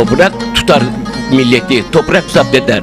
Toprak tutar milleti, toprak zapt eder.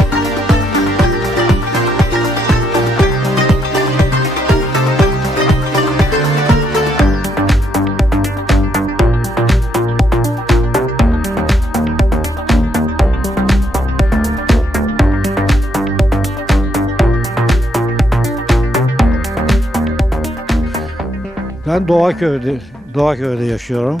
Ben Doğaköy'de, Doğaköy'de yaşıyorum.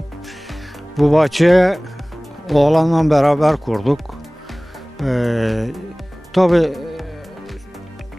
Bu bahçeye oğlanla beraber kurduk. Ee, tabii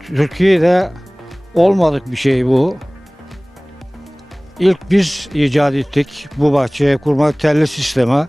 Türkiye'de olmadık bir şey bu. İlk biz icat ettik bu bahçeye kurmak telli sisteme.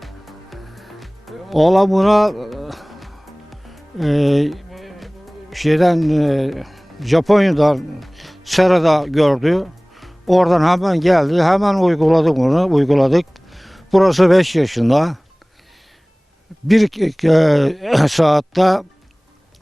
Oğlan buna e, şeyden e, Japonya'dan Sera'da gördü. Oradan hemen geldi. Hemen uyguladık bunu. Uyguladık. Burası 5 yaşında. Bir e, saatte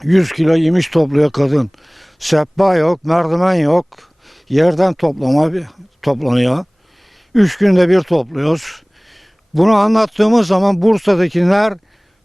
100 kilo yemiş topluyor kadın. Sehpa yok, merdiven yok. Yerden toplama toplanıyor. Üç günde bir topluyoruz. Bunu anlattığımız zaman Bursa'dakiler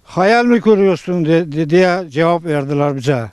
hayal mi kuruyorsun diye cevap verdiler bize.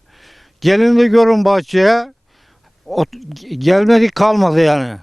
Gelin de görün bahçeye. Ot- gelmedik kalmadı yani.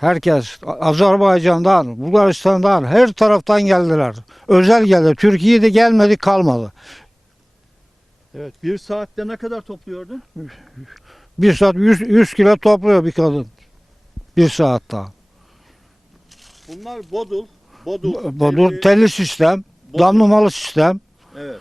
Herkes Azerbaycan'dan, Bulgaristan'dan her taraftan geldiler. Özel geldi. Türkiye'de gelmedik kalmadı. Evet. Bir saatte ne kadar topluyordun? Bir saat 100, 100 kilo topluyor bir kadın. Bir saatte. Bunlar bodul. Bodul. Bu telli, telli sistem, bodul. damlamalı sistem Evet.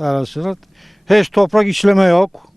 arasında. Hiç toprak işleme yok.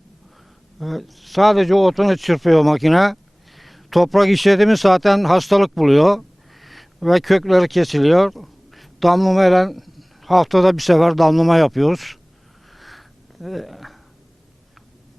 Ee, Sadece otunu çırpıyor makine. Toprak işledi mi zaten hastalık buluyor. Ve kökleri kesiliyor. Damlamayla haftada bir sefer damlama yapıyoruz. Ee,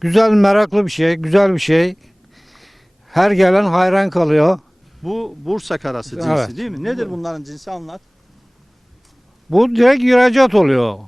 Güzel, meraklı bir şey, güzel bir şey. Her gelen hayran kalıyor. Bu Bursa karası cinsi Evet. değil mi? Nedir bunların cinsi anlat. Bu direkt ihracat oluyor.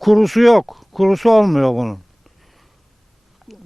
Kurusu yok. Kurusu olmuyor bunun.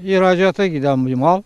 İhracata giden bir mal.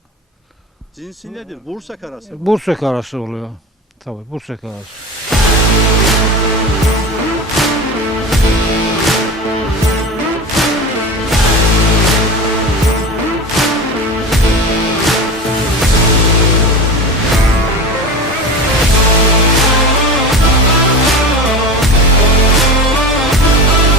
Cinsi nedir? Bursa karası. Bursa karası oluyor. Tabii Bursa karası.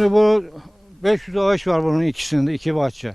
Şimdi bu 500 ağaç var bunun ikisinde, iki bahçe.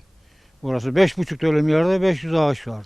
Burası 5,5 dönüm yerde 500 ağaç var.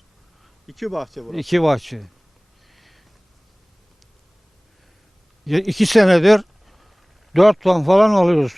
İki bahçe burası. İki bahçe. Ya iki senedir 4 ton falan alıyoruz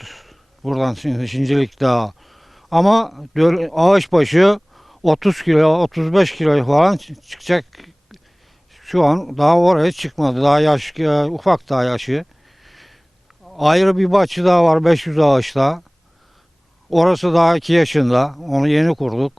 buradan şimdi Şincilik Dağı. Ama ağaç başı 30 kilo, 35 kilo falan çı- çıkacak. Şu an daha oraya çıkmadı. Daha yaş, e, ufak daha yaşı. Ayrı bir bahçe daha var 500 ağaçta. Orası daha 2 yaşında. Onu yeni kurduk.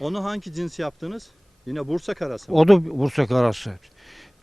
Onu hangi cins yaptınız? Yine Bursa karası. mı? O da Bursa karası.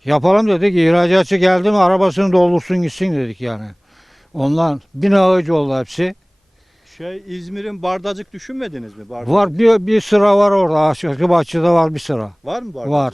Yapalım dedik. İhracatçı geldi mi arabasını doldursun gitsin dedik yani. Ondan bin ağacı oldu hepsi. Şey İzmir'in Bardacık düşünmediniz mi? Bardacık. Var bir, bir sıra var orada. Aşağı bahçede var bir sıra. Var mı Bardacık? Var.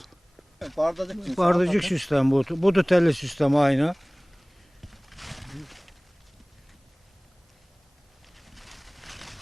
Bardacık cinsi. Bardacık sistem bu. Bu da telli sistem aynı.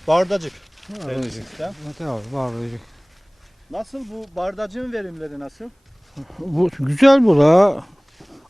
Bardacık. Bardacık. Tabii bardacık. Nasıl bu bardacığın verimleri nasıl? Bu güzel bu da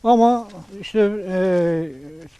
ama işte eee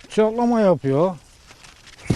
çoklama yapıyor.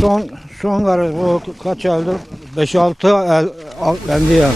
Son son garaj bu kaç eldir? 5-6 el al- bende yani.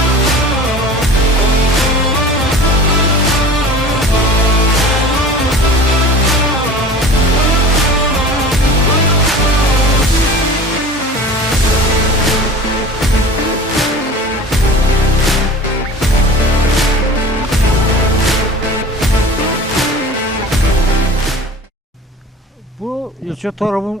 İlçe tarafı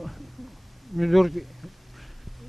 müdür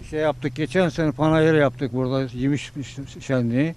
şey yaptık geçen sene panayır yaptık burada yemiş şenliği.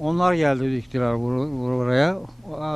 Onlar geldi diktiler bur- buraya.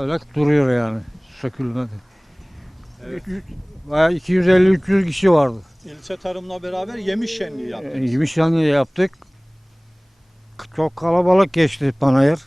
Öyle duruyor yani. Sökülmedi. Evet. Bayağı 250-300 kişi vardı. İlçe tarımla beraber yemiş şenliği E, yaptınız. Yemiş şenliği yaptık. Çok kalabalık geçti panayır.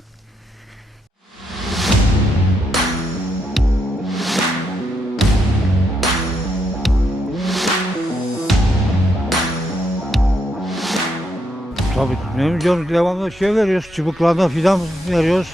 Tabii ne canım devamlı şey veriyoruz, çubuklardan fidan veriyoruz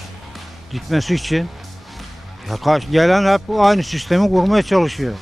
dikmesi için. Ya kaç, gelen hep aynı sistemi kurmaya çalışıyor.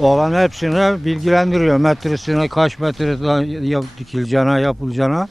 Olan hepsine bilgilendiriyor. Metresine, kaç metreden yap, dikileceğine, yapılacağına.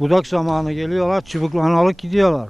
Budak zamanı geliyorlar, çubuklarını alıp gidiyorlar.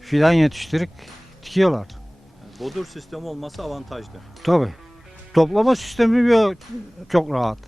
Fidan yetiştirip dikiyorlar. Bodur sistemi olması avantajlı. Tabii. Toplama sistemi çok rahat.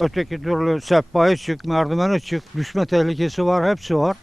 Öteki türlü sehpaya çık, merdivene çık, düşme tehlikesi var, hepsi var.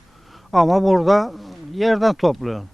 Ama burada yerden topluyorsun.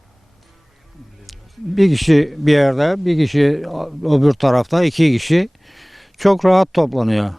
Bir kişi bir yerde, bir kişi öbür tarafta, iki kişi çok rahat toplanıyor.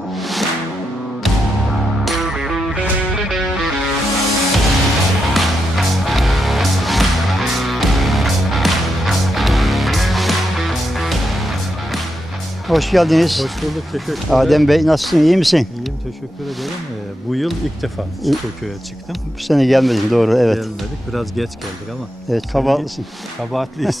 Hoş geldiniz. Hoş bulduk, teşekkür ederim. Adem Bey nasılsın, iyi misin? İyiyim, teşekkür ederim. Ee, bu yıl ilk defa Çukurköy'e çıktüm. Bu sene gelmedin doğru, evet. Gelmedik, biraz geç geldik ama Evet, kabahatlısın. kabahatliyiz.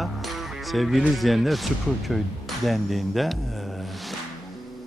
Sevgili izleyenler, Çukurköy dendiğinde e,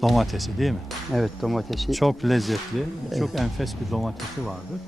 domatesi değil mi? Evet, domatesi. Çok lezzetli, çok enfes bir domatesi vardı.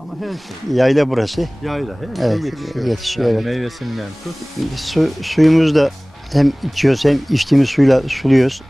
Ama her şey, Yayla burası. yayla her Evet, şey yetişiyor. yetişiyor, Yani evet. Meyvesinden tut. Su, suyumuzu da hem içiyoruz hem içtiğimiz suyla suluyoruz.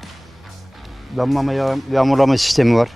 Damlama yağ- yağmurlama sistemi var.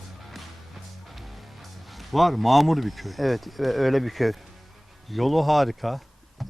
Var, mamur bir köy. Evet, öyle bir köy. Yolu harika,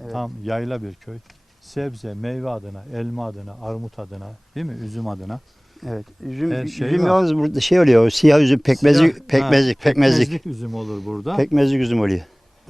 Evet. tam yayla bir köy. Sebze, meyve adına, elma adına, armut adına, değil mi? Üzüm adına. Evet. Üzüm, Her şey üzüm var. yalnız burada şey oluyor, o siyah üzüm pekmezlik, Siyah- pekmezlik, ha, pekmezlik. Pekmezlik üzüm olur burada. Pekmezlik üzüm oluyor.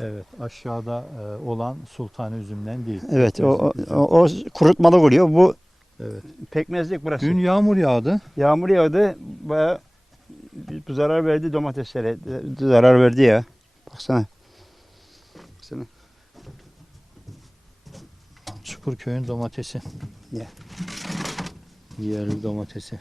Evet, aşağıda e, olan sultan üzümden değil. Evet o, o, o, kurutmalık oluyor. Bu Evet. pekmezlik burası. Dün yağmur yağdı. Yağmur yağdı. Bayağı bu zarar verdi domateslere. Zarar verdi ya. Baksana. Baksana. Çukurköy'ün domatesi. Ya. Yerli domatesi.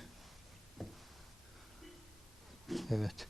Evet.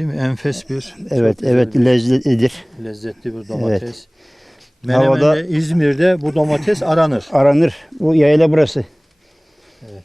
Değil mi? Enfes bir. Evet evet lezzetlidir. lezzetli bir domates. Havada- Menemen'de, İzmir'de bu domates aranır. Aranır. Bu yayla burası. Evet.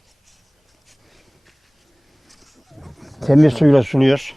Temiz suyla suluyoruz.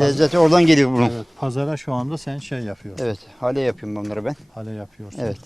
Lezzeti oradan geliyor bunun. Evet, pazara şu anda sen şey yapıyorsun. Evet, hale yapıyorum bunları ben. Hale yapıyorsun. Evet.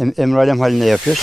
Em emralem halinde yapıyoruz.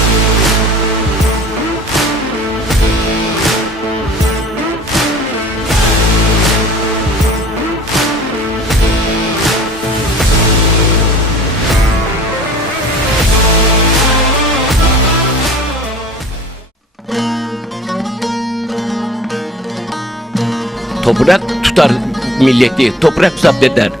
Toprak tutar milleti, toprak zapt eder.